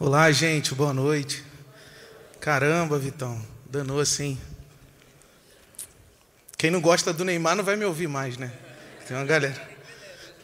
Olá, gente, boa noite. Caramba, Vitão, danou assim. Quem não gosta do Neymar não vai me ouvir mais, né? Tem uma galera.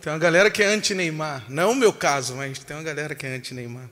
Tem uma galera que é anti-Neymar. Não o meu caso, mas tem uma galera que é anti-Neymar.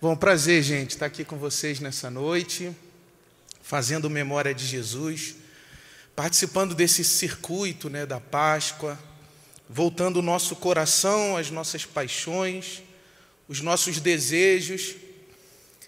Bom, prazer, gente, estar aqui com vocês nessa noite, fazendo memória de Jesus, participando desse circuito né, da Páscoa, voltando o nosso coração às nossas paixões os nossos desejos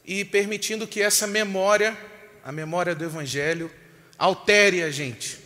e permitindo que essa memória, a memória do Evangelho, altere a gente.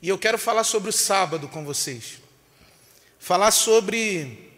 E eu quero falar sobre o sábado com vocês. Falar sobre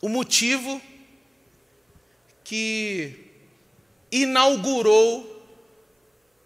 o motivo que inaugurou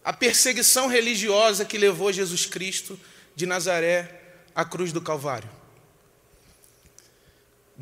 a perseguição religiosa que levou Jesus Cristo de Nazaré à cruz do Calvário.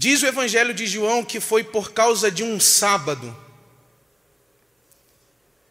Diz o Evangelho de João que foi por causa de um sábado,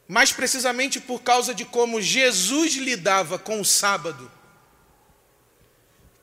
mais precisamente por causa de como Jesus lidava com o sábado,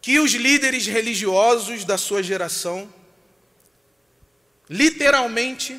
que os líderes religiosos da sua geração literalmente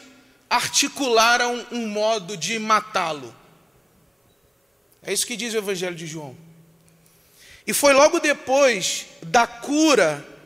articularam um modo de matá-lo. É isso que diz o Evangelho de João. E foi logo depois da cura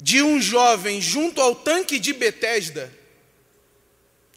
de um jovem junto ao tanque de Betesda,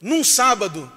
num sábado,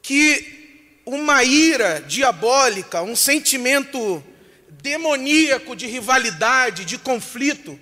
que uma ira diabólica, um sentimento demoníaco de rivalidade, de conflito,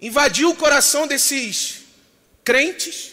invadiu o coração desses crentes,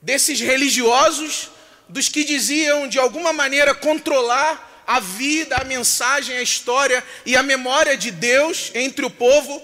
desses religiosos, dos que diziam de alguma maneira controlar a vida, a mensagem, a história e a memória de Deus entre o povo.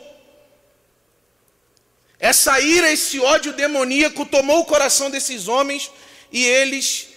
Essa ira, esse ódio demoníaco tomou o coração desses homens e eles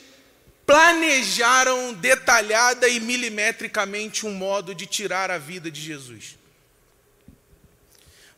planejaram detalhada e milimetricamente um modo de tirar a vida de Jesus.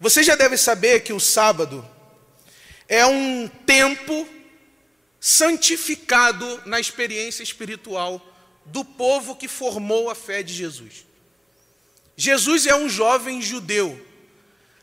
Você já deve saber que o sábado é um tempo santificado na experiência espiritual do povo que formou a fé de Jesus. Jesus é um jovem judeu,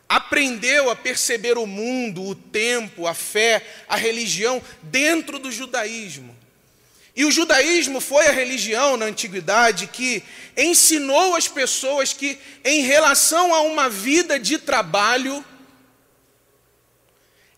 aprendeu a perceber o mundo, o tempo, a fé, a religião dentro do judaísmo. E o judaísmo foi a religião na antiguidade que ensinou as pessoas que, em relação a uma vida de trabalho,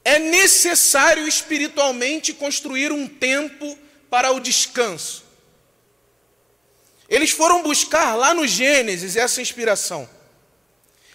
é necessário espiritualmente construir um tempo para o descanso. Eles foram buscar lá no Gênesis essa inspiração.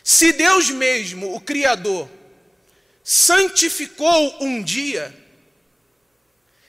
Se Deus mesmo, o Criador, santificou um dia,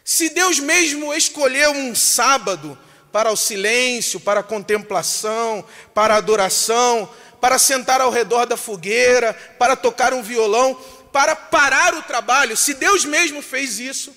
se Deus mesmo escolheu um sábado para o silêncio, para a contemplação, para a adoração, para sentar ao redor da fogueira, para tocar um violão, para parar o trabalho, se Deus mesmo fez isso,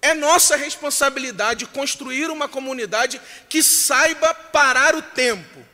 é nossa responsabilidade construir uma comunidade que saiba parar o tempo,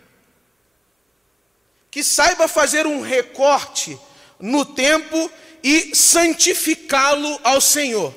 que saiba fazer um recorte no tempo e santificá-lo ao Senhor.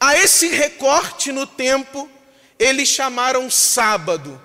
A esse recorte no tempo, eles chamaram sábado,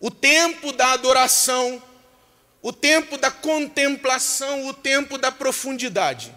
o tempo da adoração, o tempo da contemplação, o tempo da profundidade.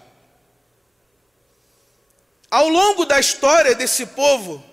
Ao longo da história desse povo,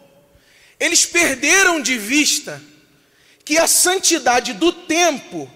eles perderam de vista que a santidade do tempo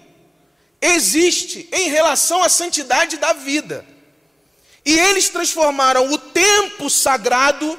existe em relação à santidade da vida. E eles transformaram o tempo sagrado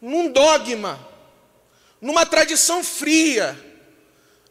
num dogma, numa tradição fria,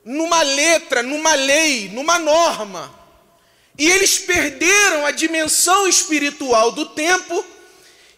numa letra, numa lei, numa norma. E eles perderam a dimensão espiritual do tempo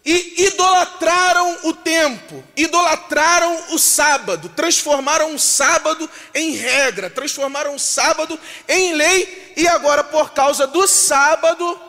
e idolatraram o tempo, idolatraram o sábado, transformaram o sábado em regra, transformaram o sábado em lei, e agora, por causa do sábado,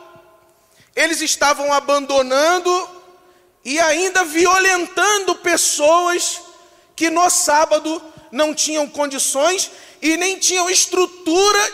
eles estavam abandonando e ainda violentando pessoas que no sábado não tinham condições e nem tinham estrutura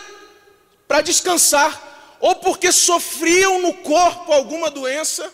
para descansar, ou porque sofriam no corpo alguma doença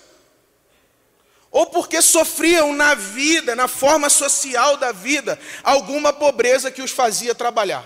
ou porque sofriam na vida, na forma social da vida, alguma pobreza que os fazia trabalhar.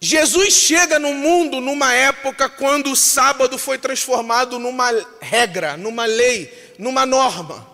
Jesus chega no mundo numa época quando o sábado foi transformado numa regra, numa lei, numa norma.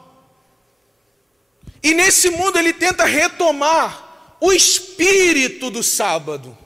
E nesse mundo ele tenta retomar o espírito do sábado.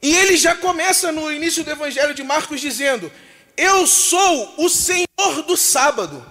E ele já começa no início do Evangelho de Marcos dizendo: Eu sou o Senhor do sábado.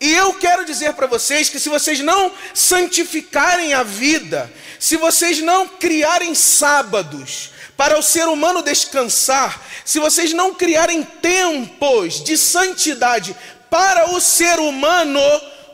E eu quero dizer para vocês que se vocês não santificarem a vida, se vocês não criarem sábados para o ser humano descansar, se vocês não criarem tempos de santidade para o ser humano,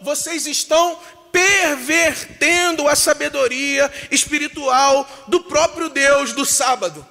vocês estão pervertendo a sabedoria espiritual do próprio Deus do sábado.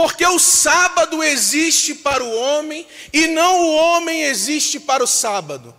Porque o sábado existe para o homem e não o homem existe para o sábado.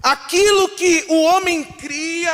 Aquilo que o homem cria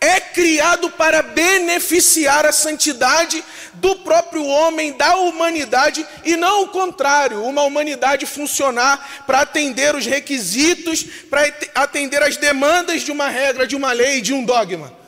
é criado para beneficiar a santidade do próprio homem, da humanidade, e não o contrário, uma humanidade funcionar para atender os requisitos, para atender as demandas de uma regra, de uma lei, de um dogma.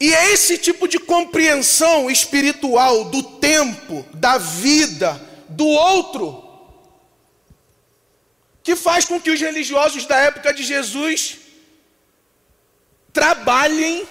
E é esse tipo de compreensão espiritual do tempo, da vida, do outro, que faz com que os religiosos da época de Jesus trabalhem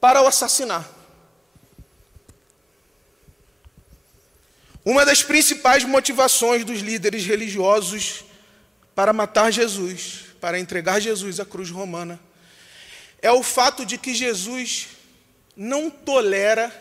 para o assassinar. Uma das principais motivações dos líderes religiosos para matar Jesus, para entregar Jesus à cruz romana, é o fato de que Jesus não tolera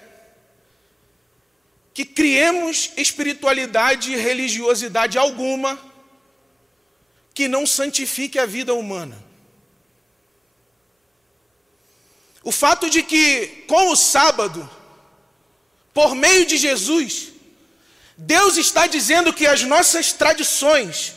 que criemos espiritualidade e religiosidade alguma que não santifique a vida humana. O fato de que, com o sábado, por meio de Jesus, Deus está dizendo que as nossas tradições,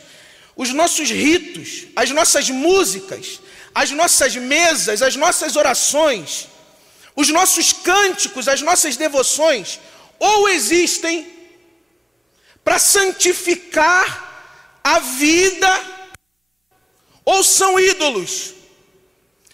os nossos ritos, as nossas músicas, as nossas mesas, as nossas orações, os nossos cânticos, as nossas devoções, ou existem para santificar a vida, ou são ídolos,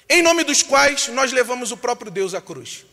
em nome dos quais nós levamos o próprio Deus à cruz.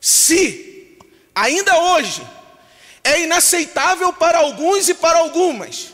Se, ainda hoje, é inaceitável para alguns e para algumas,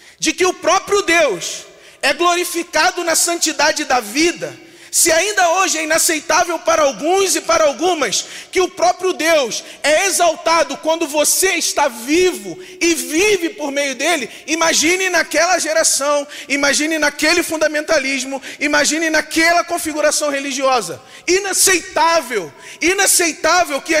de que o próprio Deus é glorificado na santidade da vida, se ainda hoje é inaceitável para alguns e para algumas que o próprio Deus é exaltado quando você está vivo e vive por meio dele, imagine naquela geração, imagine naquele fundamentalismo, imagine naquela configuração religiosa. Inaceitável, inaceitável que a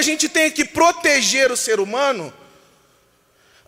gente tenha que proteger o ser humano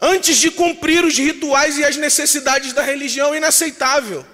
antes de cumprir os rituais e as necessidades da religião, inaceitável.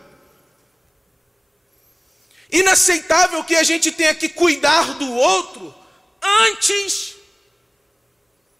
Inaceitável que a gente tenha que cuidar do outro antes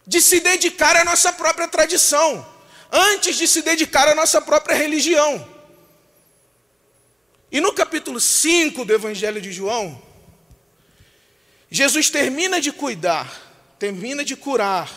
de se dedicar à nossa própria tradição, antes de se dedicar à nossa própria religião. E no capítulo 5 do Evangelho de João, Jesus termina de cuidar, termina de curar,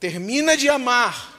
termina de amar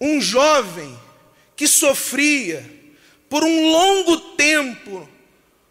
um jovem que sofria por um longo tempo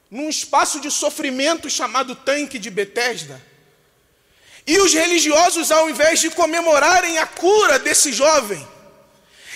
num espaço de sofrimento chamado tanque de Betesda. E os religiosos, ao invés de comemorarem a cura desse jovem,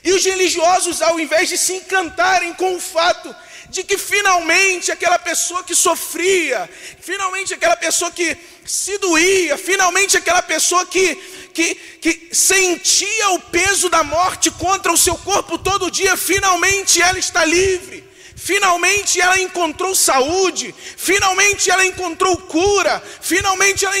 e os religiosos, ao invés de se encantarem com o fato de que finalmente aquela pessoa que sofria, finalmente aquela pessoa que se doía, finalmente aquela pessoa que, que, que sentia o peso da morte contra o seu corpo todo dia, finalmente ela está livre. Finalmente ela encontrou saúde, finalmente ela encontrou cura, finalmente ela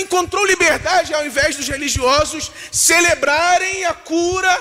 encontrou liberdade, ao invés dos religiosos celebrarem a cura,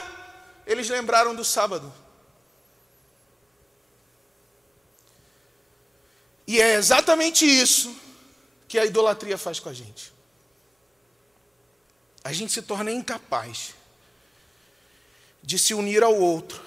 eles lembraram do sábado. E é exatamente isso que a idolatria faz com a gente. A gente se torna incapaz de se unir ao outro,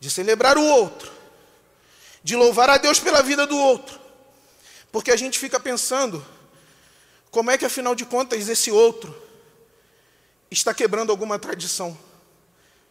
de celebrar o outro, de louvar a Deus pela vida do outro, porque a gente fica pensando como é que, afinal de contas, esse outro está quebrando alguma tradição.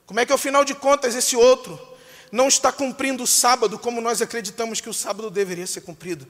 Como é que, afinal de contas, esse outro não está cumprindo o sábado como nós acreditamos que o sábado deveria ser cumprido?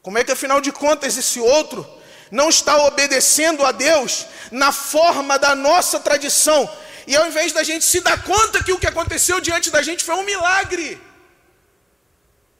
Como é que, afinal de contas, esse outro não está obedecendo a Deus na forma da nossa tradição? E ao invés da gente se dar conta que o que aconteceu diante da gente foi um milagre,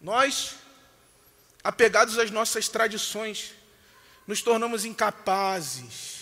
nós, apegados às nossas tradições, nos tornamos incapazes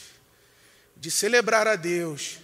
de celebrar a Deus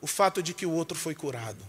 o fato de que o outro foi curado,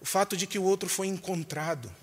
o fato de que o outro foi encontrado,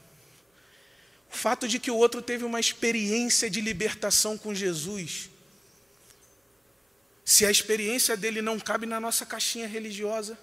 o fato de que o outro teve uma experiência de libertação com Jesus. Se a experiência dele não cabe na nossa caixinha religiosa,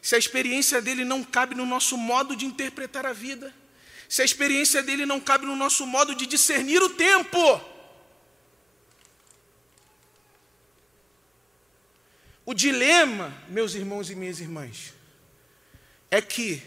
se a experiência dele não cabe no nosso modo de interpretar a vida, se a experiência dele não cabe no nosso modo de discernir o tempo, O dilema, meus irmãos e minhas irmãs, é que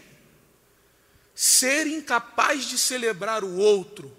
ser incapaz de celebrar o outro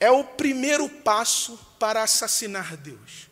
é o primeiro passo para assassinar Deus.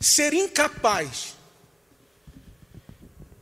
Ser incapaz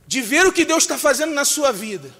de ver o que Deus está fazendo na sua vida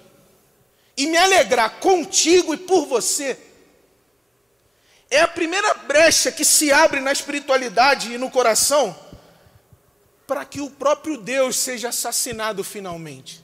e me alegrar contigo e por você é a primeira brecha que se abre na espiritualidade e no coração para que o próprio Deus seja assassinado finalmente.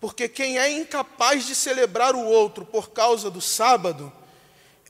Porque quem é incapaz de celebrar o outro por causa do sábado,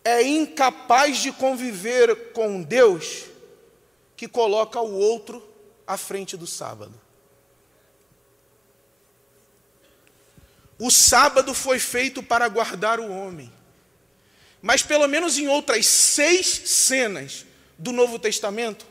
é incapaz de conviver com Deus que coloca o outro à frente do sábado. O sábado foi feito para guardar o homem. Mas pelo menos em outras seis cenas do Novo Testamento,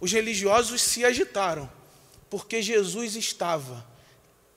os religiosos se agitaram, porque Jesus estava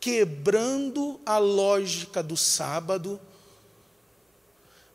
quebrando a lógica do sábado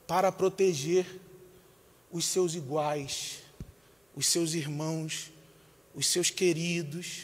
para proteger os seus iguais, os seus irmãos, os seus queridos,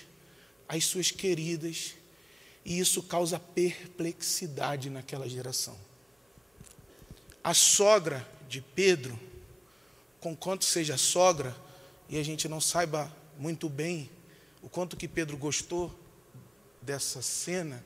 as suas queridas, e isso causa perplexidade naquela geração. A sogra de Pedro, com quanto seja sogra, e a gente não saiba muito bem o quanto que Pedro gostou dessa cena,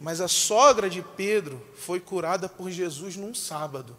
mas a sogra de Pedro foi curada por Jesus num sábado.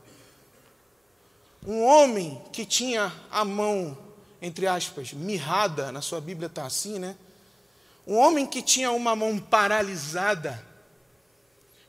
Um homem que tinha a mão, entre aspas, mirrada, na sua Bíblia está assim, né? Um homem que tinha uma mão paralisada,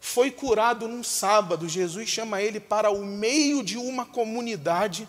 foi curado num sábado. Jesus chama ele para o meio de uma comunidade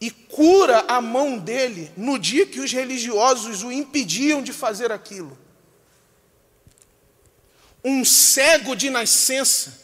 e cura a mão dele no dia que os religiosos o impediam de fazer aquilo. Um cego de nascença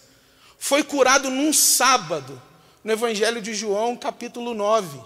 foi curado num sábado, no Evangelho de João, capítulo 9.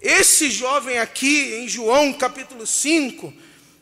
Esse jovem aqui, em João, capítulo 5,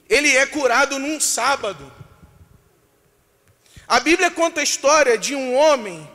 ele é curado num sábado. A Bíblia conta a história de um homem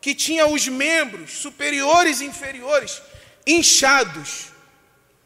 que tinha os membros superiores e inferiores inchados.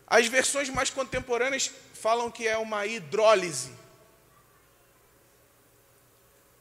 As versões mais contemporâneas falam que é uma hidrólise.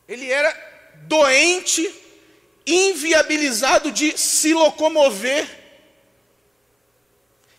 Ele era doente, inviabilizado de se locomover.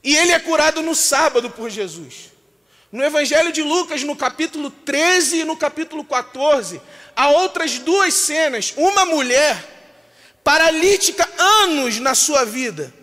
E ele é curado no sábado por Jesus. No Evangelho de Lucas, no capítulo 13 e no capítulo 14, há outras duas cenas. Uma mulher paralítica anos na sua vida.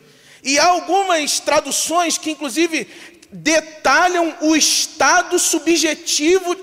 E há algumas traduções que, inclusive, detalham o estado subjetivo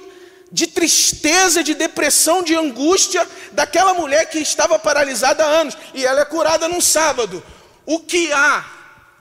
de tristeza, de depressão, de angústia daquela mulher que estava paralisada há anos. E ela é curada num sábado. O que há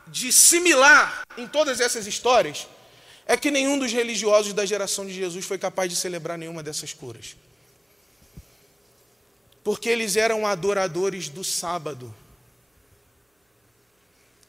de similar em todas essas histórias é que nenhum dos religiosos da geração de Jesus foi capaz de celebrar nenhuma dessas curas. Porque eles eram adoradores do sábado.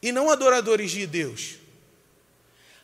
E não adoradores de Deus.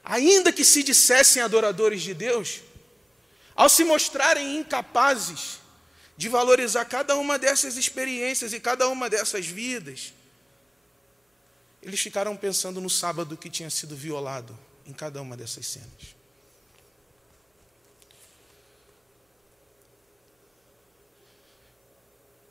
Ainda que se dissessem adoradores de Deus, ao se mostrarem incapazes de valorizar cada uma dessas experiências e cada uma dessas vidas, eles ficaram pensando no sábado que tinha sido violado em cada uma dessas cenas.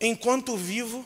Enquanto vivo,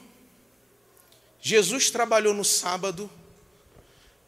Jesus trabalhou no sábado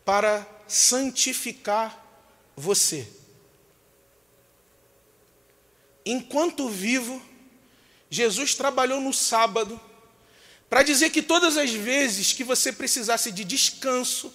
para santificar você. Enquanto vivo, Jesus trabalhou no sábado para dizer que todas as vezes que você precisasse de descanso,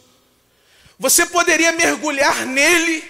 você poderia mergulhar nele,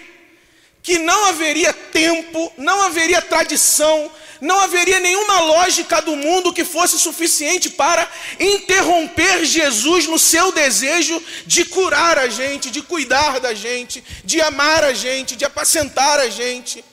que não haveria tempo, não haveria tradição, não haveria nenhuma lógica do mundo que fosse suficiente para interromper Jesus no seu desejo de curar a gente, de cuidar da gente, de amar a gente, de apacentar a gente,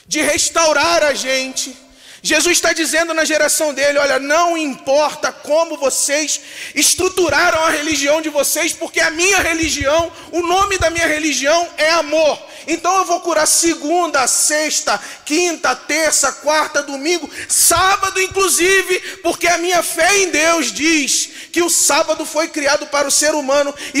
de restaurar a gente. Jesus está dizendo na geração dele: olha, não importa como vocês estruturaram a religião de vocês, porque a minha religião, o nome da minha religião é amor. Então eu vou curar segunda, sexta, quinta, terça, quarta, domingo, sábado, inclusive, porque a minha fé em Deus diz que o sábado foi criado para o ser humano e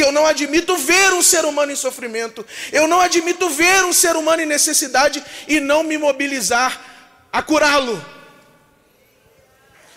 eu não admito ver um ser humano em sofrimento, eu não admito ver um ser humano em necessidade e não me mobilizar a curá-lo.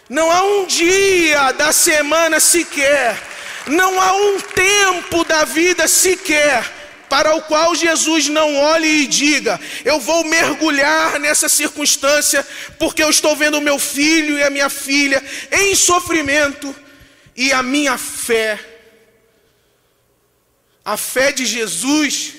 Não há um dia da semana sequer, não há um tempo da vida sequer para o qual Jesus não olhe e diga: Eu vou mergulhar nessa circunstância, porque eu estou vendo meu filho e a minha filha em sofrimento, e a minha fé, a fé de Jesus,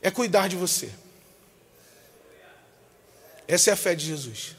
é cuidar de você. Essa é a fé de Jesus.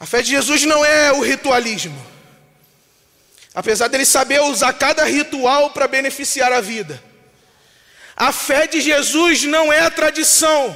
A fé de Jesus não é o ritualismo. Apesar dele saber usar cada ritual para beneficiar a vida. A fé de Jesus não é a tradição.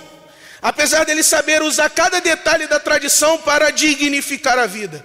Apesar dele saber usar cada detalhe da tradição para dignificar a vida.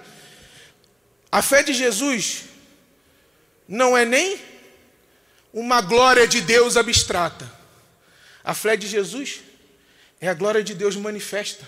A fé de Jesus não é nem uma glória de Deus abstrata. A fé de Jesus é a glória de Deus manifesta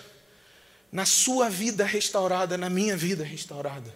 na sua vida restaurada, na minha vida restaurada.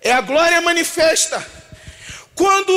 É a glória manifesta. Quando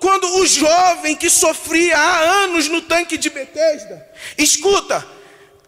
quando o jovem que sofria há anos no tanque de Betesda, escuta,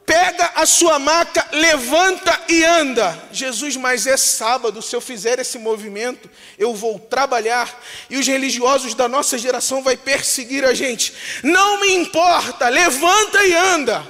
pega a sua maca, levanta e anda. Jesus, mas é sábado, se eu fizer esse movimento, eu vou trabalhar e os religiosos da nossa geração vai perseguir a gente. Não me importa, levanta e anda.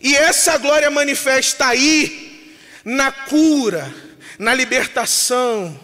E essa glória manifesta aí na cura, na libertação,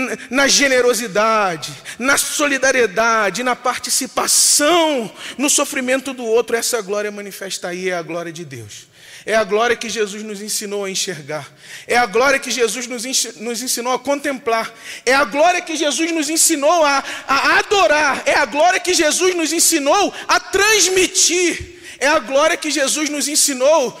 na generosidade, na solidariedade, na participação no sofrimento do outro. Essa glória manifesta aí é a glória de Deus. É a glória que Jesus nos ensinou a enxergar. É a glória que Jesus nos, ensinou a contemplar. É a glória que Jesus nos ensinou a, a adorar. É a glória que Jesus nos ensinou a transmitir. É a glória que Jesus nos ensinou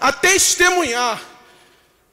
a testemunhar.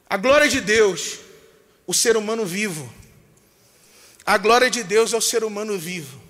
A glória de Deus, o ser humano vivo. A glória de Deus é o ser humano vivo.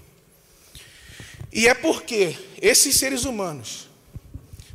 E é porque esses seres humanos,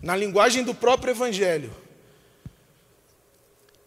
na linguagem do próprio Evangelho,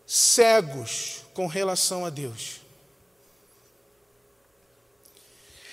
cegos com relação a Deus.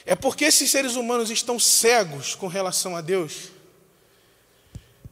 É porque esses seres humanos estão cegos com relação a Deus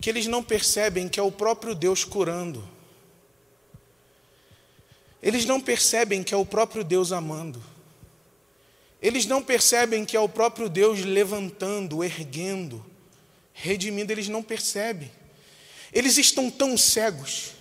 que eles não percebem que é o próprio Deus curando. Eles não percebem que é o próprio Deus amando. Eles não percebem que é o próprio Deus levantando, erguendo, redimindo, eles não percebem. Eles estão tão cegos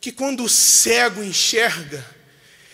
que quando o cego enxerga,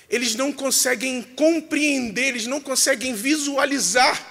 eles não conseguem compreender, eles não conseguem visualizar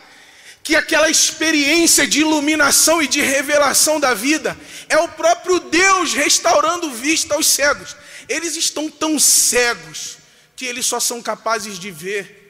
que aquela experiência de iluminação e de revelação da vida é o próprio Deus restaurando vista aos cegos. Eles estão tão cegos que eles só são capazes de ver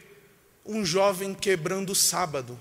um jovem quebrando o sábado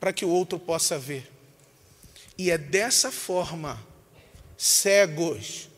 para que o outro possa ver. E é dessa forma, cegos,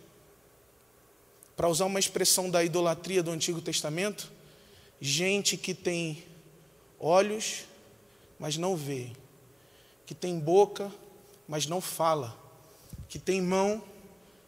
para usar uma expressão da idolatria do Antigo Testamento, gente que tem olhos mas não vê, que tem boca, mas não fala, que tem mão,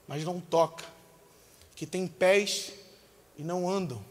mas não toca, que tem pés e não andam.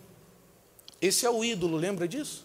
Esse é o ídolo, lembra disso?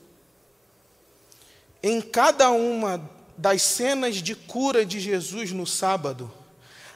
Em cada uma das cenas de cura de Jesus no sábado,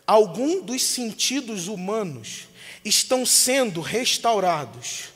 algum dos sentidos humanos estão sendo restaurados.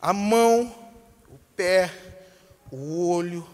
A mão, o pé, o olho,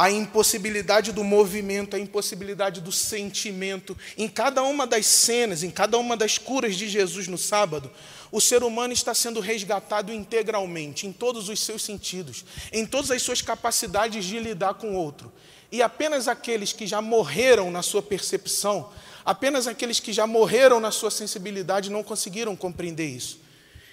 a impossibilidade do movimento, a impossibilidade do sentimento. Em cada uma das cenas, em cada uma das curas de Jesus no sábado, o ser humano está sendo resgatado integralmente, em todos os seus sentidos, em todas as suas capacidades de lidar com o outro. E apenas aqueles que já morreram na sua percepção, apenas aqueles que já morreram na sua sensibilidade não conseguiram compreender isso.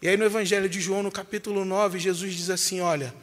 E aí no Evangelho de João, no capítulo 9, Jesus diz assim: Olha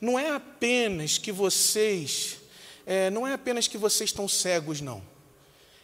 não é apenas que vocês, é, não é apenas que vocês estão cegos, não.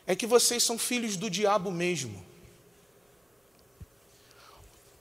É que vocês são filhos do diabo mesmo.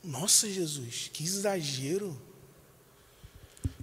Nossa, Jesus, que exagero.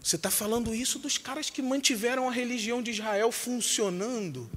Você está falando isso dos caras que mantiveram a religião de Israel funcionando?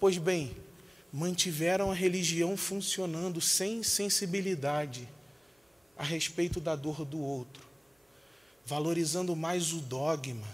Pois bem, mantiveram a religião funcionando sem sensibilidade a respeito da dor do outro valorizando mais o dogma,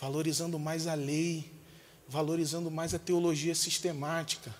valorizando mais a lei, valorizando mais a teologia sistemática,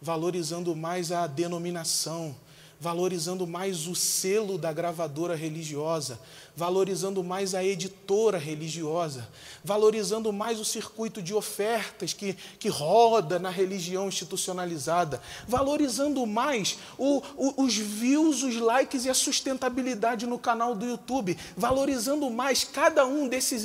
valorizando mais a denominação, valorizando mais o selo da gravadora religiosa, valorizando mais a editora religiosa, valorizando mais o circuito de ofertas que, que roda na religião institucionalizada, valorizando mais o, o, os views, os likes e a sustentabilidade no canal do YouTube, valorizando mais cada um desses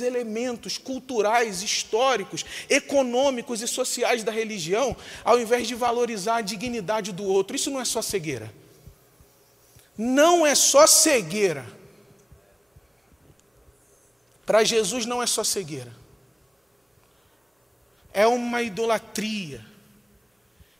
elementos culturais, históricos, econômicos e sociais da religião, ao invés de valorizar a dignidade do outro. Isso não é só cegueira não é só cegueira. Para Jesus não é só cegueira. É uma idolatria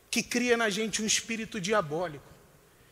que cria na gente um espírito diabólico,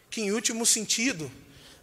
que em último sentido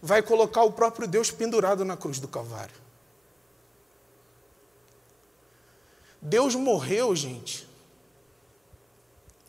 vai colocar o próprio Deus pendurado na cruz do Calvário. Deus morreu, gente,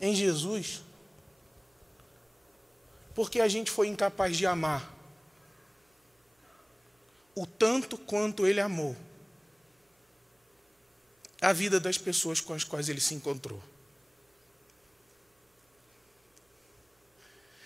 em Jesus, porque a gente foi incapaz de amar o tanto quanto ele amou a vida das pessoas com as quais ele se encontrou.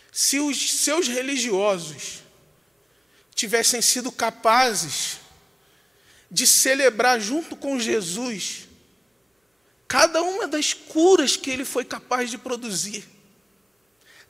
Se os seus religiosos tivessem sido capazes de celebrar junto com Jesus cada uma das curas que ele foi capaz de produzir,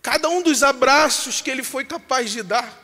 cada um dos abraços que ele foi capaz de dar,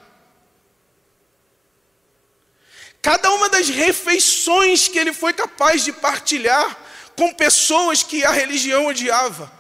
cada uma das refeições que ele foi capaz de partilhar com pessoas que a religião odiava.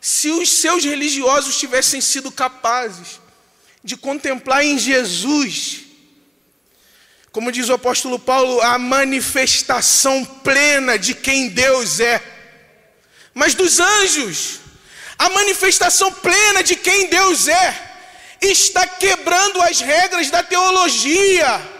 Se os seus religiosos tivessem sido capazes de contemplar em Jesus, como diz o apóstolo Paulo, a manifestação plena de quem Deus é, mas dos anjos, a manifestação plena de quem Deus é, está quebrando as regras da teologia.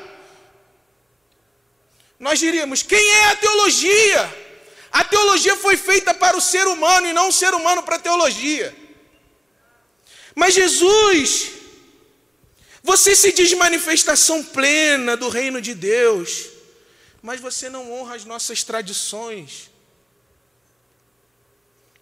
Nós diríamos: quem é a teologia? A teologia foi feita para o ser humano e não o ser humano para a teologia. Mas Jesus, você se diz manifestação plena do reino de Deus, mas você não honra as nossas tradições.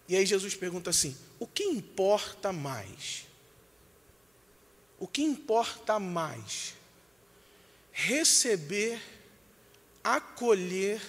E aí Jesus pergunta assim: o que importa mais? O que importa mais? Receber, acolher,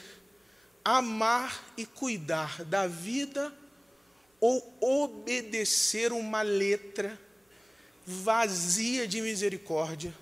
amar e cuidar da vida ou obedecer uma letra vazia de misericórdia,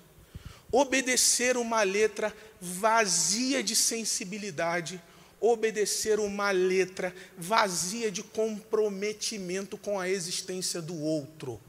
obedecer uma letra vazia de sensibilidade obedecer uma letra vazia de comprometimento com a existência do outro.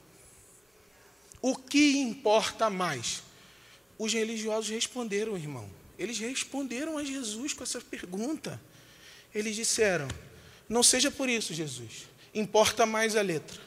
O que importa mais? Os religiosos responderam, irmão. Eles responderam a Jesus com essa pergunta. Eles disseram: Não seja por isso, Jesus. Importa mais a letra.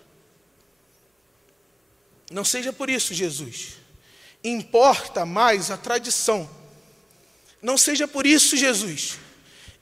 Não seja por isso, Jesus. Importa mais a tradição. Não seja por isso, Jesus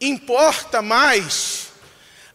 Importa mais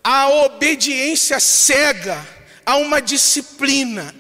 a obediência cega a uma disciplina.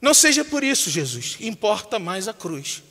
Não seja por isso, Jesus, importa mais a cruz.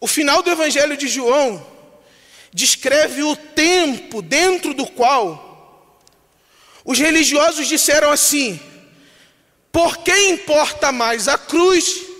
O final do Evangelho de João descreve o tempo dentro do qual os religiosos disseram assim: por que importa mais a cruz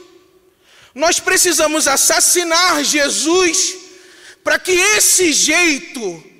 Nós precisamos assassinar Jesus para que esse jeito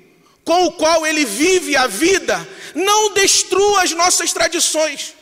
com o qual ele vive a vida não destrua as nossas tradições.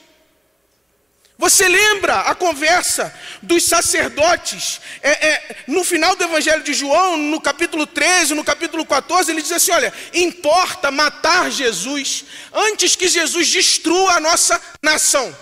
Você lembra a conversa dos sacerdotes? É, é, no final do Evangelho de João, no capítulo 13, no capítulo 14, ele diz assim: Olha, importa matar Jesus antes que Jesus destrua a nossa nação.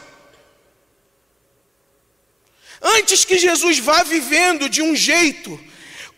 Antes que Jesus vá vivendo de um jeito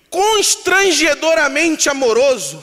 constrangedoramente amoroso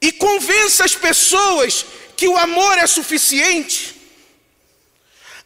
e convença as pessoas que o amor é suficiente,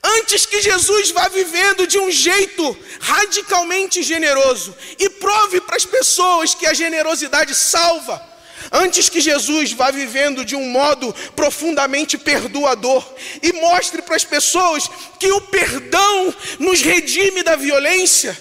antes que Jesus vá vivendo de um jeito radicalmente generoso e prove para as pessoas que a generosidade salva, antes que Jesus vá vivendo de um modo profundamente perdoador e mostre para as pessoas que o perdão nos redime da violência,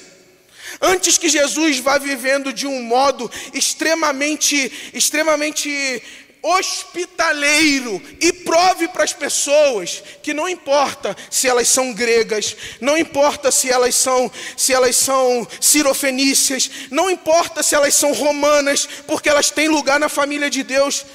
antes que Jesus vá vivendo de um modo extremamente extremamente hospitaleiro e prove para as pessoas que não importa se elas são gregas, não importa se elas são se elas são cirofenícias, não importa se elas são romanas, porque elas têm lugar na família de Deus.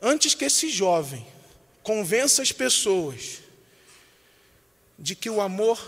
Antes que esse jovem convença as pessoas de que o amor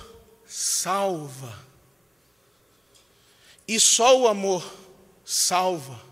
salva. E só o amor salva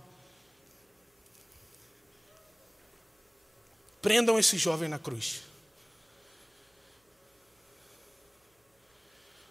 Prendam esse jovem na cruz.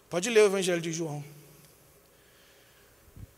Pode ler o Evangelho de João.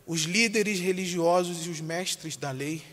Os líderes religiosos e os mestres da lei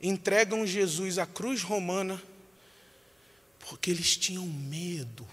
entregam Jesus à cruz romana porque eles tinham medo.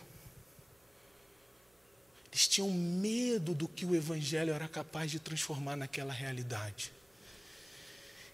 Eles tinham medo do que o Evangelho era capaz de transformar naquela realidade.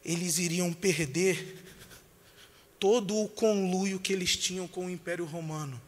Eles iriam perder todo o conluio que eles tinham com o Império Romano.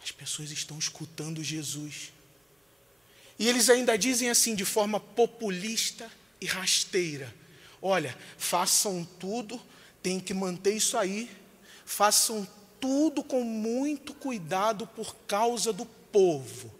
As pessoas estão escutando Jesus. E eles ainda dizem assim, de forma populista e rasteira: olha, façam tudo, tem que manter isso aí, façam tudo com muito cuidado por causa do povo.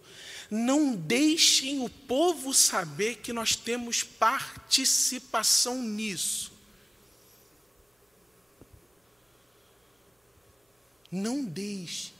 Não deixem o povo saber que nós temos participação nisso. Não deixe,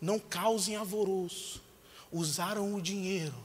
não causem alvoroço. Usaram o dinheiro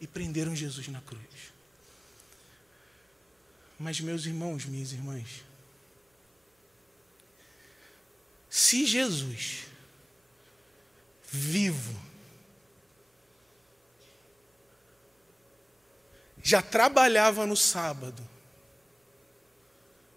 e prenderam Jesus na cruz. Mas, meus irmãos, minhas irmãs, se Jesus, vivo, já trabalhava no sábado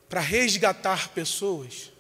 para resgatar pessoas,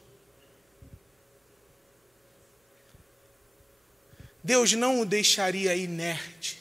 Deus não o deixaria inerte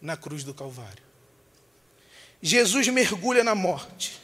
na cruz do Calvário. Jesus mergulha na morte.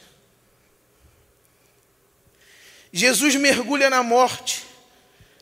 Jesus mergulha na morte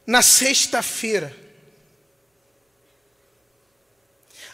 na sexta-feira.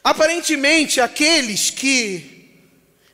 Aparentemente, aqueles que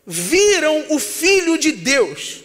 viram o Filho de Deus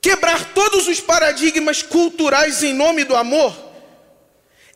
quebrar todos os paradigmas culturais em nome do amor,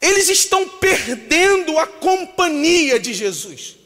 eles estão perdendo a companhia de Jesus.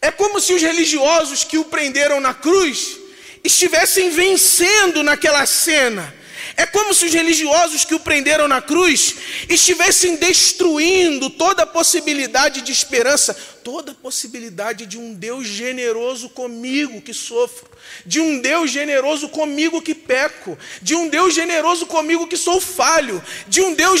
É como se os religiosos que o prenderam na cruz estivessem vencendo naquela cena é como se os religiosos que o prenderam na cruz estivessem destruindo toda possibilidade de esperança, toda possibilidade de um Deus generoso comigo que sofro, de um Deus generoso comigo que peco, de um Deus generoso comigo que sou falho, de um Deus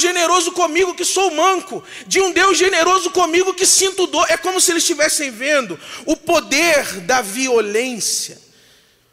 generoso comigo que sou manco, de um Deus generoso comigo que sinto dor. É como se eles estivessem vendo o poder da violência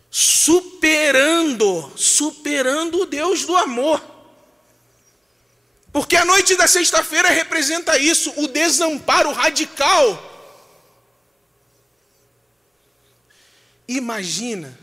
superando, superando o Deus do amor. Porque a noite da sexta-feira representa isso, o desamparo radical. Imagina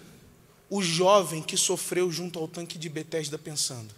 o jovem que sofreu junto ao tanque de Betesda pensando: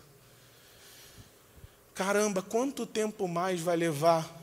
caramba, quanto tempo mais vai levar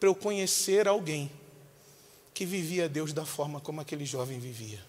para eu conhecer alguém que vivia Deus da forma como aquele jovem vivia?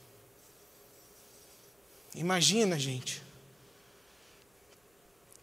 Imagina, gente.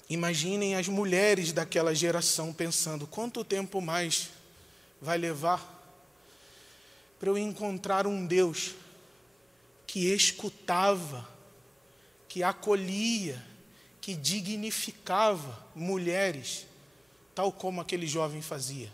Imaginem as mulheres daquela geração pensando: quanto tempo mais vai levar para eu encontrar um Deus que escutava, que acolhia, que dignificava mulheres, tal como aquele jovem fazia?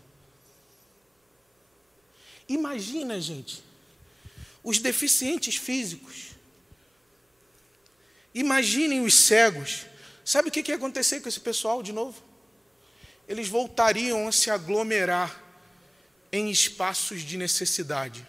Imagina, gente, os deficientes físicos. Imaginem os cegos. Sabe o que ia acontecer com esse pessoal de novo? Eles voltariam a se aglomerar em espaços de necessidade.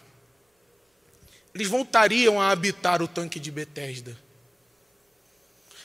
Eles voltariam a habitar o tanque de Betesda.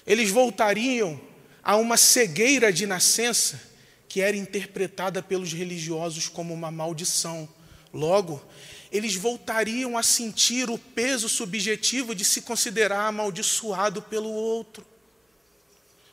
Eles voltariam a uma cegueira de nascença que era interpretada pelos religiosos como uma maldição. Logo, eles voltariam a sentir o peso subjetivo de se considerar amaldiçoado pelo outro.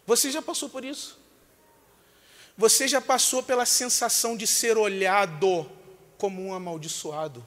Você já passou por isso? Você já passou pela sensação de ser olhado como um amaldiçoado?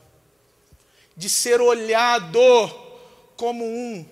De ser olhado como um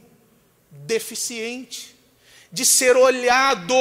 deficiente? De ser olhado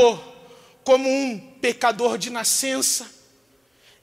como um pecador de nascença?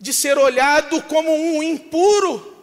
De ser olhado como um impuro?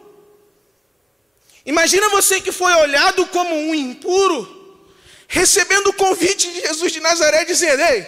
Imagina você que foi olhado como um impuro recebendo o convite de Jesus de Nazaré, dizendo: Ei,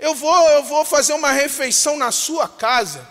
eu vou, eu vou fazer uma refeição na sua casa.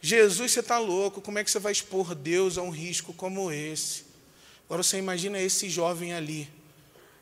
Jesus, você está louco, como é que você vai expor Deus a um risco como esse? Agora você imagina esse jovem ali,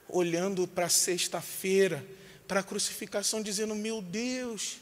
olhando para sexta-feira, para a crucificação, dizendo: Meu Deus,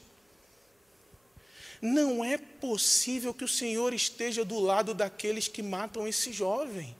não é possível que o Senhor esteja do lado daqueles que matam esse jovem.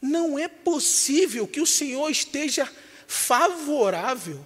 Não é possível que o Senhor esteja favorável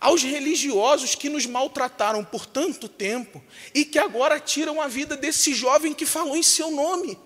aos religiosos que nos maltrataram por tanto tempo e que agora tiram a vida desse jovem que falou em seu nome.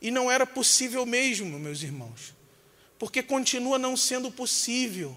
E não era possível mesmo, meus irmãos, porque continua não sendo possível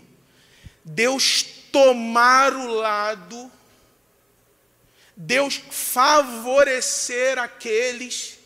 Deus tomar o lado, Deus favorecer aqueles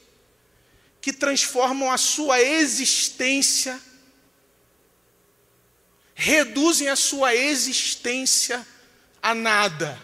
que transformam a sua existência, reduzem a sua existência a nada.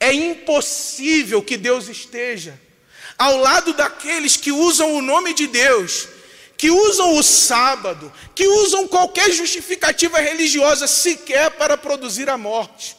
É impossível que Deus esteja ao lado daqueles que usam o nome de Deus, que usam o sábado, que usam qualquer justificativa religiosa sequer para produzir a morte.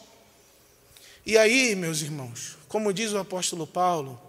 E aí, meus irmãos, como diz o apóstolo Paulo,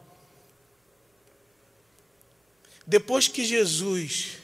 depois que Jesus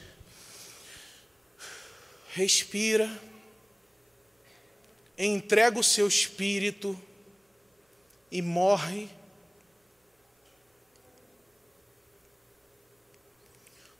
respira, entrega o seu espírito e morre,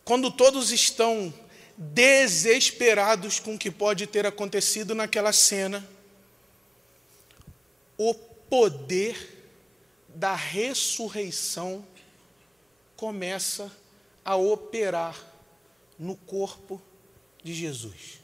quando todos estão desesperados com o que pode ter acontecido naquela cena, o poder da ressurreição começa a operar no corpo de Jesus.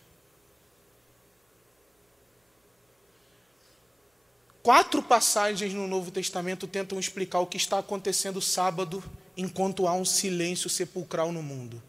Quatro passagens no Novo Testamento tentam explicar o que está acontecendo sábado enquanto há um silêncio sepulcral no mundo.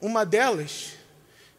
Uma delas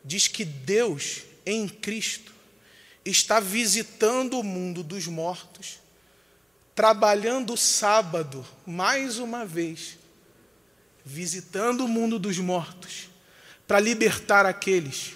diz que Deus, em Cristo, está visitando o mundo dos mortos, trabalhando sábado mais uma vez visitando o mundo dos mortos, para libertar aqueles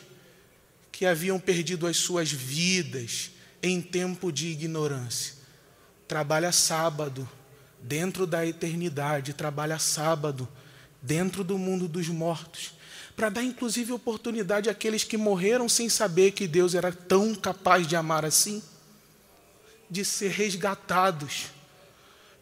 que haviam perdido as suas vidas em tempo de ignorância. Trabalha sábado, dentro da eternidade, trabalha sábado, dentro do mundo dos mortos, para dar inclusive oportunidade àqueles que morreram sem saber que Deus era tão capaz de amar assim, de ser resgatados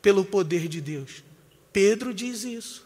pelo poder de Deus. Pedro diz isso.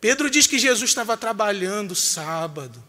Pedro diz que Jesus estava trabalhando sábado.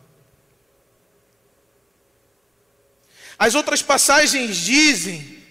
As outras passagens dizem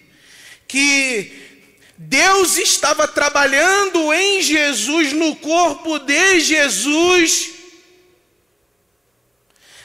que Deus estava trabalhando em Jesus, no corpo de Jesus,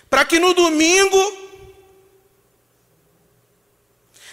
para que no domingo,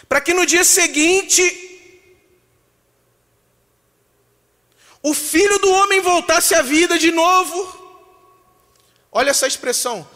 para que no dia seguinte, o filho do homem voltasse à vida de novo. Olha essa expressão.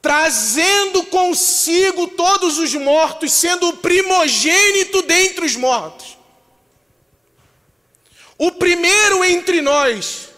trazendo consigo todos os mortos, sendo o primogênito dentre os mortos. O primeiro entre nós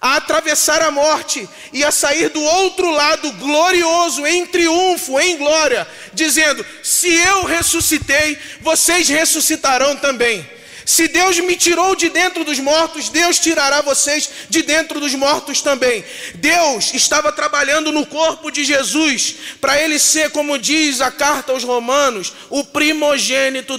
a atravessar a morte e a sair do outro lado glorioso, em triunfo, em glória, dizendo: Se eu ressuscitei, vocês ressuscitarão também. Se Deus me tirou de dentro dos mortos, Deus tirará vocês de dentro dos mortos também. Deus estava trabalhando no corpo de Jesus para ele ser, como diz a carta aos Romanos, o primogênito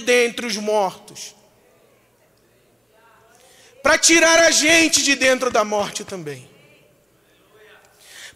dentre os mortos. Para tirar a gente de dentro da morte também.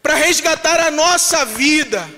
Para resgatar a nossa vida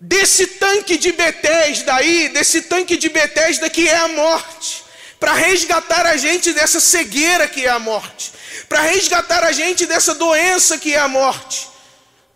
desse tanque de Betesda aí, desse tanque de Betesda que é a morte para resgatar a gente dessa cegueira que é a morte, para resgatar a gente dessa doença que é a morte.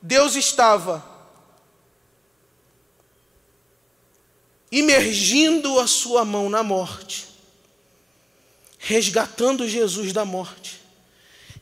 Deus estava imergindo a sua mão na morte, resgatando Jesus da morte,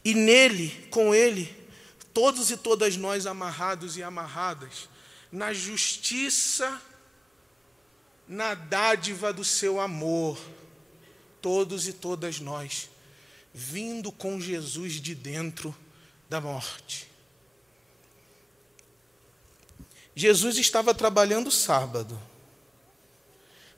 e nele, com ele, todos e todas nós amarrados e amarradas, na justiça, na dádiva do seu amor todos e todas nós, vindo com Jesus de dentro da morte. Jesus estava trabalhando sábado,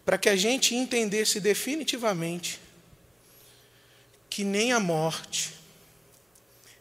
para que a gente entendesse definitivamente que nem a morte,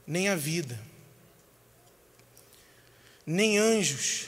nem a vida, nem anjos,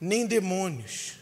nem demônios,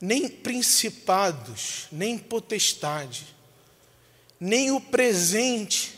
nem principados, nem potestade, nem o presente,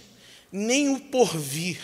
nem o porvir,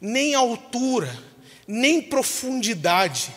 nem altura, nem profundidade,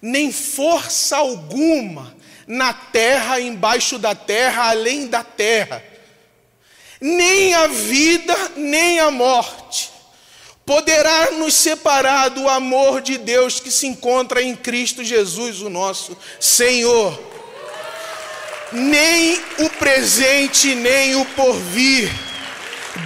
nem força alguma na terra, embaixo da terra, além da terra, nem a vida, nem a morte poderá nos separar do amor de Deus que se encontra em Cristo Jesus, o nosso Senhor. Nem o presente, nem o porvir.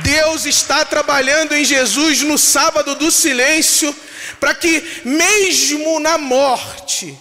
Deus está trabalhando em Jesus no sábado do silêncio, para que, mesmo na morte,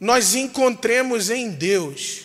nós encontremos em Deus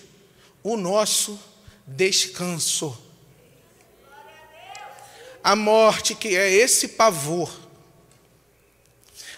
o nosso descanso a morte que é esse pavor,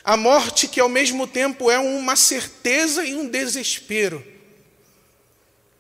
a morte que ao mesmo tempo é uma certeza e um desespero.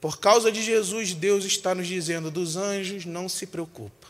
Por causa de Jesus, Deus está nos dizendo: dos anjos, não se preocupa,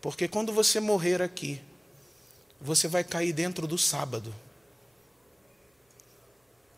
porque quando você morrer aqui, você vai cair dentro do sábado.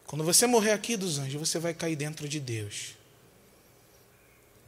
Quando você morrer aqui dos anjos, você vai cair dentro de Deus.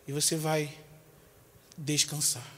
E você vai descansar.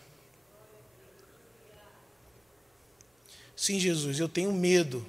Sim, Jesus, eu tenho medo.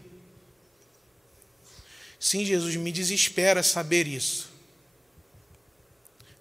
Sim, Jesus, me desespera saber isso.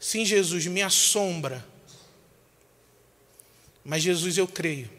Sim, Jesus, me assombra. Mas, Jesus, eu creio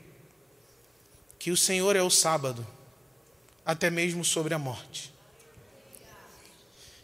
que o Senhor é o sábado, até mesmo sobre a morte.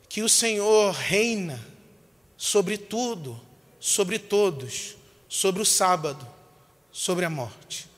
Que o Senhor reina sobre tudo, sobre todos, sobre o sábado, sobre a morte.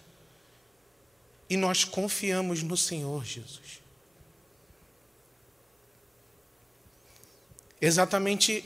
E nós confiamos no Senhor Jesus. Exatamente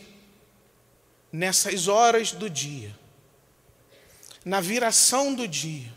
nessas horas do dia, na viração do dia,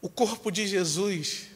o corpo de Jesus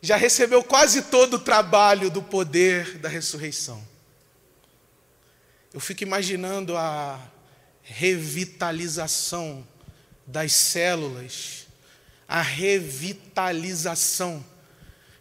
já recebeu quase todo o trabalho do poder da ressurreição. Eu fico imaginando a revitalização das células, a revitalização.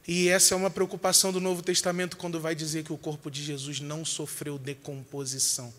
E essa é uma preocupação do Novo Testamento quando vai dizer que o corpo de Jesus não sofreu decomposição,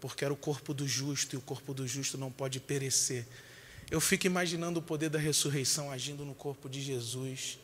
porque era o corpo do justo e o corpo do justo não pode perecer. Eu fico imaginando o poder da ressurreição agindo no corpo de Jesus,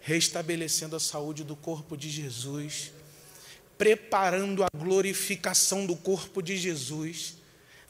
restabelecendo a saúde do corpo de Jesus, preparando a glorificação do corpo de Jesus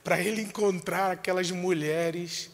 para ele encontrar aquelas mulheres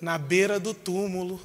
na beira do túmulo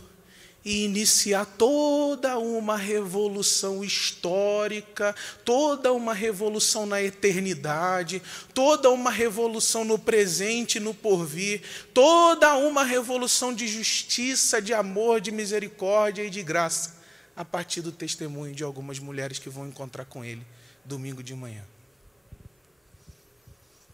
e iniciar toda uma revolução histórica, toda uma revolução na eternidade, toda uma revolução no presente e no porvir, toda uma revolução de justiça, de amor, de misericórdia e de graça, a partir do testemunho de algumas mulheres que vão encontrar com ele domingo de manhã.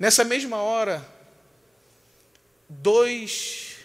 Nessa mesma hora, dois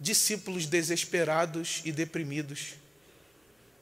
discípulos desesperados e deprimidos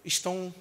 estão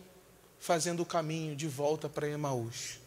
fazendo o caminho de volta para Emaús.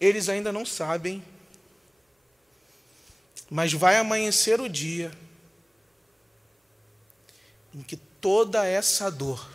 Eles ainda não sabem, mas vai amanhecer o dia em que toda essa dor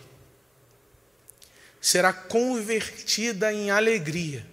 será convertida em alegria,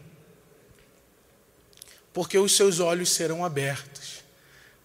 porque os seus olhos serão abertos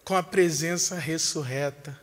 com a presença ressurreta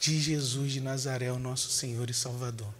de Jesus de Nazaré, o nosso Senhor e Salvador.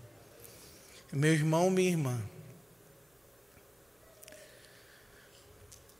Meu irmão, minha irmã,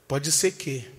pode ser que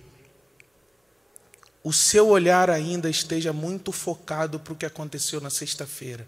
o seu olhar ainda esteja muito focado para o que aconteceu na sexta-feira.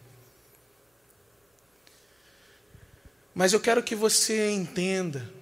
Mas eu quero que você entenda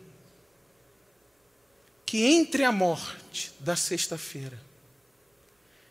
que entre a morte da sexta-feira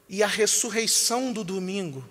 e a ressurreição do domingo,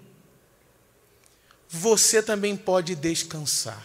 você também pode descansar.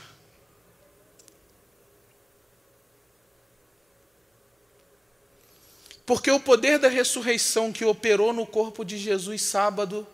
Porque o poder da ressurreição que operou no corpo de Jesus sábado,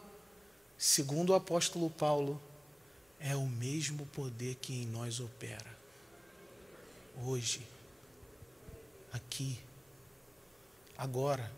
segundo o apóstolo Paulo, é o mesmo poder que em nós opera. Hoje, aqui, agora.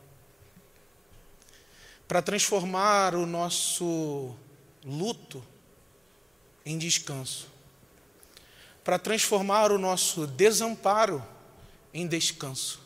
Para transformar o nosso luto em descanso, para transformar o nosso desamparo em descanso,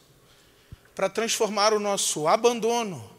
para transformar o nosso abandono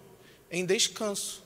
em descanso,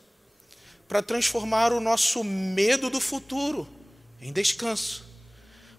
para transformar o nosso medo do futuro em descanso,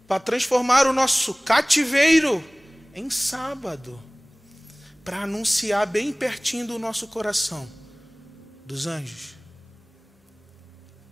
para transformar o nosso cativeiro em sábado, para anunciar bem pertinho do nosso coração dos anjos.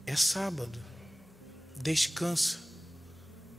É sábado. Descansa,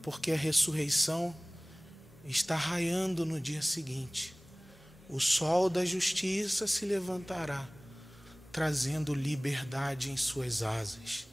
porque a ressurreição está raiando no dia seguinte. O sol da justiça se levantará, trazendo liberdade em suas asas.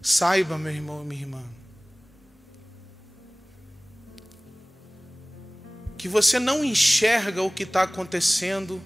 Saiba, meu irmão e minha irmã, que você não enxerga o que está acontecendo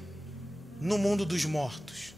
no mundo dos mortos.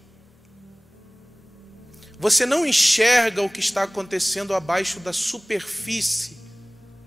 Você não enxerga o que está acontecendo abaixo da superfície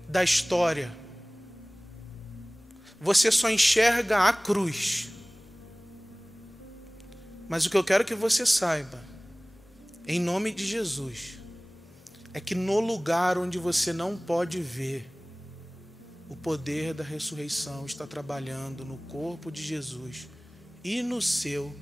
da história. Você só enxerga a cruz. Mas o que eu quero que você saiba, em nome de Jesus, é que no lugar onde você não pode ver, o poder da ressurreição está trabalhando no corpo de Jesus e no seu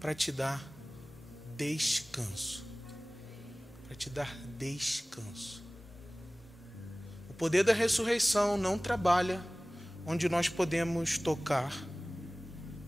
para te dar descanso. Para te dar descanso. O poder da ressurreição não trabalha onde nós podemos tocar,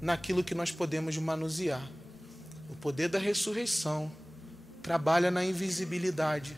naquilo que nós podemos manusear. O poder da ressurreição trabalha na invisibilidade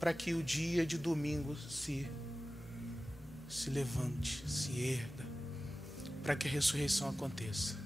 para que o dia de domingo se se levante, se erga, para que a ressurreição aconteça.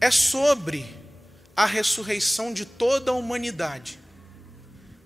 É sobre a ressurreição de toda a humanidade,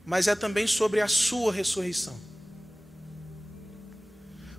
mas é também sobre a sua ressurreição.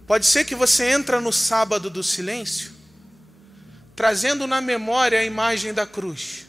Pode ser que você entra no sábado do silêncio, trazendo na memória a imagem da cruz.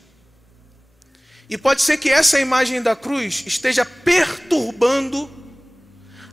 E pode ser que essa imagem da cruz esteja perturbando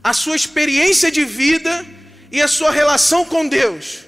a sua experiência de vida e a sua relação com Deus.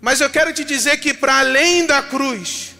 Mas eu quero te dizer que para além da cruz,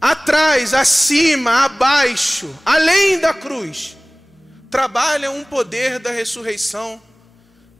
atrás, acima, abaixo, além da cruz, trabalha um poder da ressurreição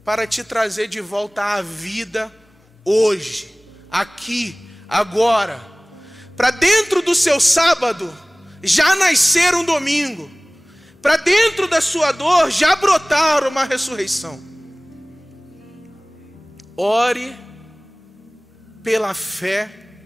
para te trazer de volta à vida hoje, aqui, agora. Para dentro do seu sábado já nascer um domingo para dentro da sua dor já brotar uma ressurreição. Ore pela fé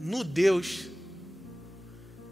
no Deus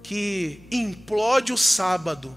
que implode o sábado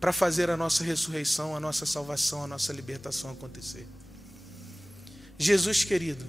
para fazer a nossa ressurreição, a nossa salvação, a nossa libertação acontecer. Jesus querido,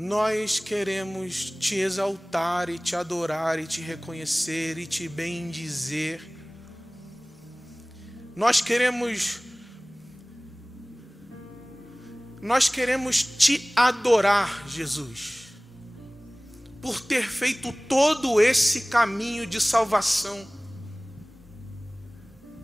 nós queremos te exaltar e te adorar e te reconhecer e te bendizer. Nós queremos nós queremos te adorar, Jesus, por ter feito todo esse caminho de salvação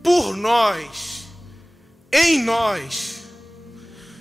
por nós, em nós.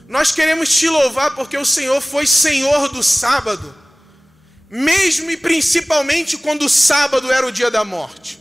Nós queremos te louvar porque o Senhor foi Senhor do sábado, mesmo e principalmente quando o sábado era o dia da morte.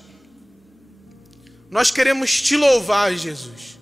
Nós queremos te louvar, Jesus,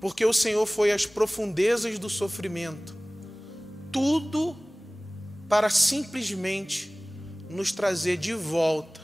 porque o Senhor foi às profundezas do sofrimento, tudo para simplesmente nos trazer de volta,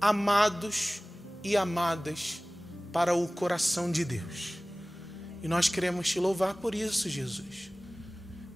amados e amadas para o coração de Deus. E nós queremos te louvar por isso, Jesus.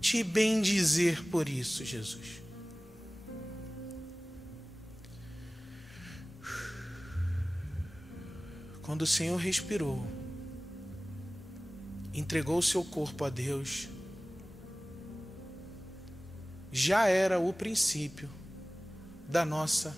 Te bendizer por isso, Jesus. Quando o Senhor respirou, entregou o seu corpo a Deus, já era o princípio da nossa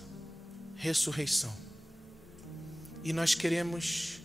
ressurreição. E nós queremos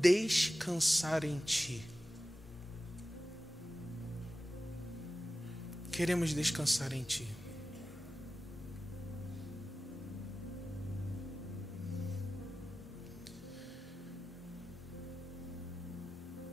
descansar em Ti. Queremos descansar em Ti.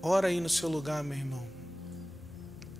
Ora aí no seu lugar, meu irmão.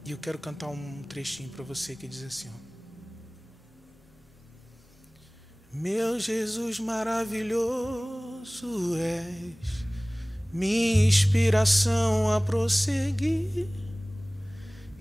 E eu quero cantar um trechinho para você que diz assim: ó. Meu Jesus maravilhoso és minha inspiração a prosseguir.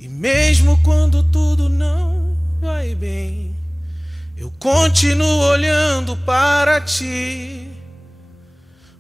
E mesmo quando tudo não vai bem, eu continuo olhando para ti,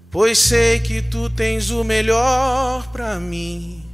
pois sei que tu tens o melhor para mim.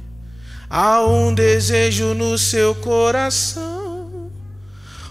Há um desejo no seu coração,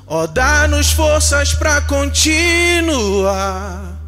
ó, dá-nos forças para continuar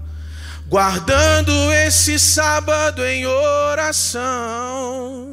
guardando esse sábado em oração.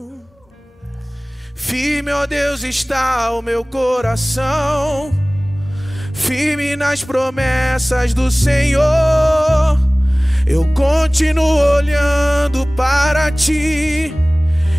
Firme, ó Deus, está o meu coração, firme nas promessas do Senhor. Eu continuo olhando para ti,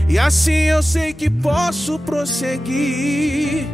e assim eu sei que posso prosseguir.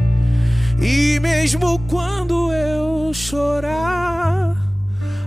E mesmo quando eu chorar,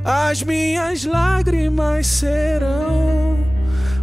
as minhas lágrimas serão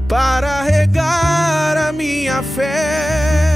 para regar a minha fé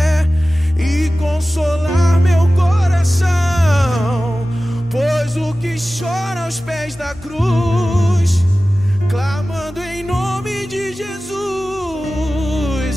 consolar meu coração. Pois o que chora aos pés da cruz, clamando em nome de Jesus,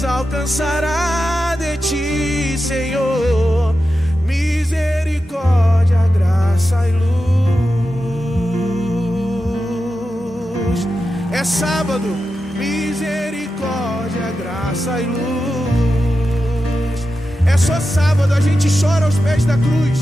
alcançará de ti, Senhor, misericórdia, graça e luz. É sábado, misericórdia, graça e luz. Só sábado, a gente chora aos pés da cruz,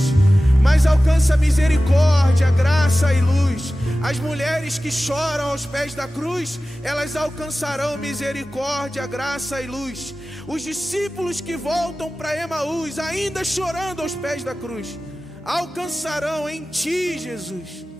mas alcança misericórdia, graça e luz. As mulheres que choram aos pés da cruz, elas alcançarão misericórdia, graça e luz. Os discípulos que voltam para Emaús, ainda chorando aos pés da cruz, alcançarão em ti, Jesus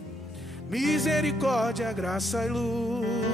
misericórdia, graça e luz.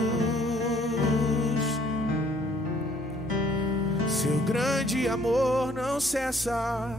Seu grande amor não cessa,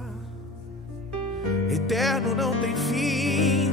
eterno não tem fim.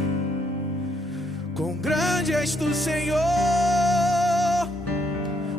Quão grande és tu, Senhor,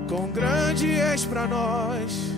quão grande és para nós.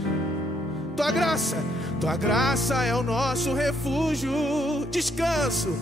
Tua graça, tua graça é o nosso refúgio, descanso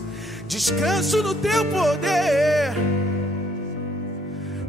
descanso no teu poder.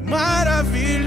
Maravilhoso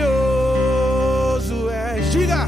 és, diga,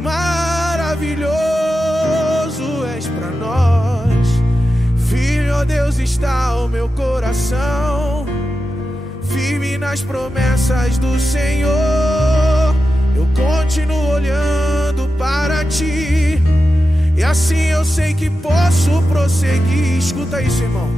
maravilhoso és para nós. Filho, ó Deus, está o meu coração, firme nas promessas do Senhor. Eu continuo olhando para ti, e assim eu sei que posso prosseguir. Escuta isso, irmão.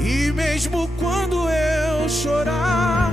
E mesmo quando eu chorar,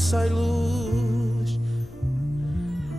e luz.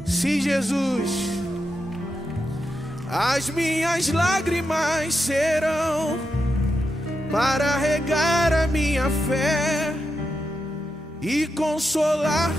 Se Jesus as minhas lágrimas serão para regar a minha fé e consolar.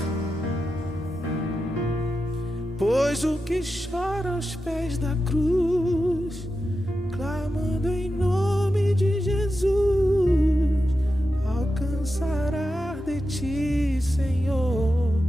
Pois o que chora aos pés da cruz, clamando em nome de Jesus, alcançará ti, Senhor,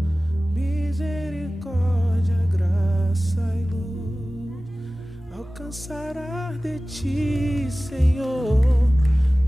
misericórdia, graça e luz. Alcançará de ti, Senhor,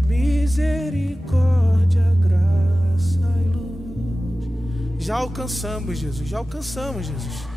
misericórdia, graça e luz. Já alcançamos, Jesus, já alcançamos, Jesus.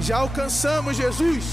Já alcançamos, Jesus.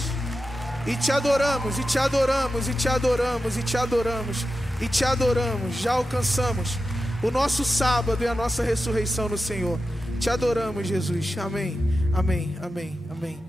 E te adoramos, e te adoramos, e te adoramos, e te adoramos, e te adoramos. Já alcançamos o nosso sábado e a nossa ressurreição no Senhor. Te adoramos, Jesus. Amém, amém, amém, amém.